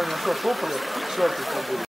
Понятно, что, попали, шарки